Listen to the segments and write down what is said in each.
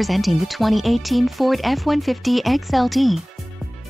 presenting the 2018 Ford F-150 XLT.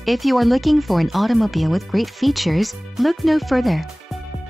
If you are looking for an automobile with great features, look no further.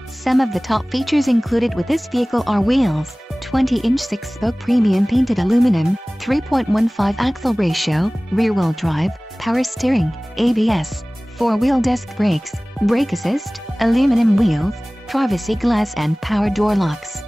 Some of the top features included with this vehicle are wheels, 20-inch 6-spoke premium painted aluminum, 3.15 axle ratio, rear-wheel drive, power steering, ABS, 4-wheel disc brakes, brake assist, aluminum wheels, privacy glass and power door locks.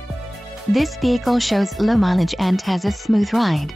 This vehicle shows low mileage and has a smooth ride.